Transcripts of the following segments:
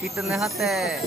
Kitchen hate.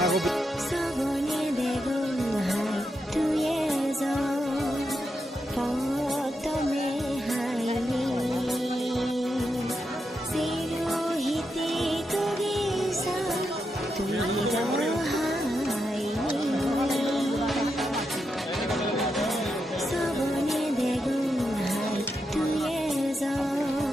Thank you.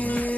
you.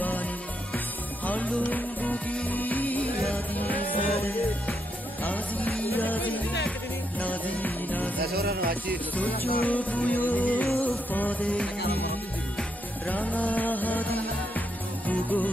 বাণী আলু বুগি আদি সারে আজি আজি নাদি নাদি সূর্য ভুয়ো পদে রাঙা হাদি ভূগোল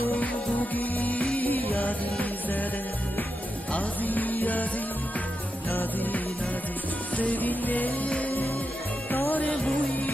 Alım bugi azizere Azi azi Nadi nadi Sevine Nare buyi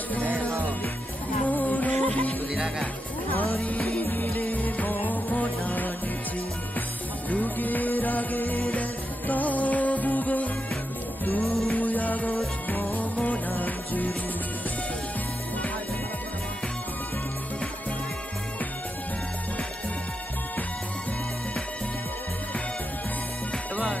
naman.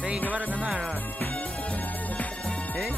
Tayo, nawala naman. Eh?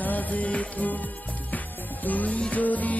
দেখো তুই যদি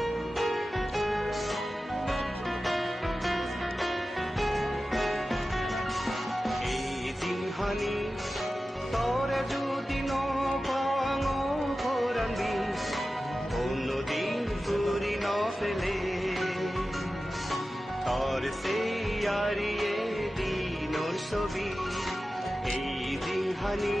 হানি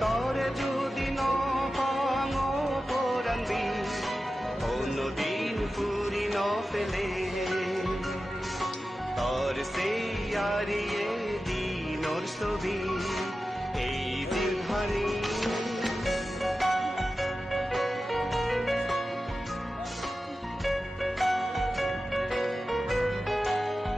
তরে যদি ন পাঙ পরান্দি অন্যদিন পুরি ন ফেলে তর সেই আরিয়ে দিনর ছবি।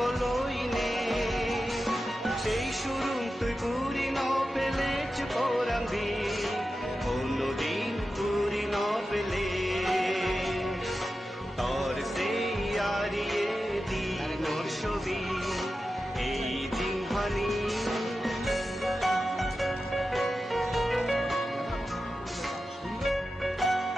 voló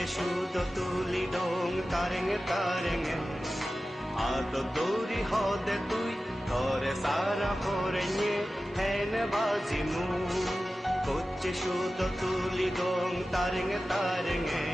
Koche shudo tuli dong tarenge tarenge Ado dori hode tui Tore sara horenye hen bazi mu Koche shudo tuli dong tarenge tarenge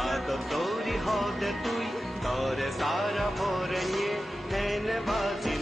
Ado dori hode tui Tore sara horenye hen bazi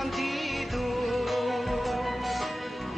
জুমান জিদু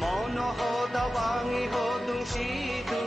মন হদা বাঙি হদুং সিদু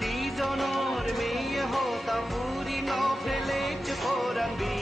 দিজনর মেয়ে হতা পুরি ন ফেলে পরাবি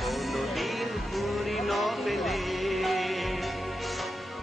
কোনদিন পুরি ন ফেলে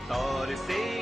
তোর সেই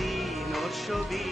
দিনর ছবি।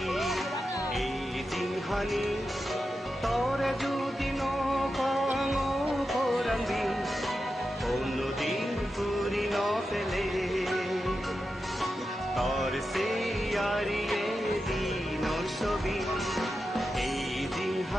এই জিংহানি তোর যদি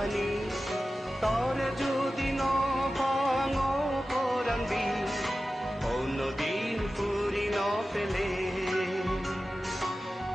জিংহানি তোর যদি ন পাঙ পরাবি অন্যদিন পুরি ন ফেলে।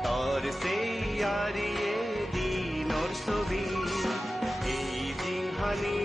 তোর সেই আরিয়ে দিনর ছবি, এই জিংহানি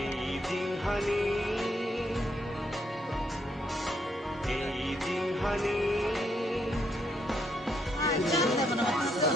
এই জিংহানি এই জিংহানি।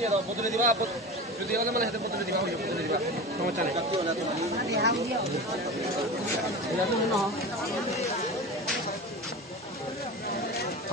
দিয়ে দাও বদলে দিবা যদি হলে মানে সেটা বদলে দিবা ওই বদলে দিবা সমস্যা নেই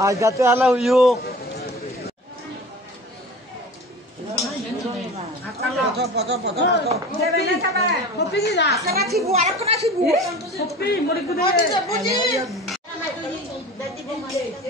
আজ গাতে হালা হইও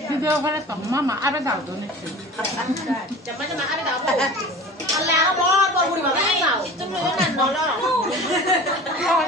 Video fare mamma, aveva dato nessuno. 잠깐만 좀 아래다 보. 알라 뭐 뭐우리 막 싸 워. 좀 누구는 놀 러. 놀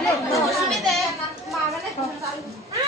래. 뭐 심이 대. 마음 에.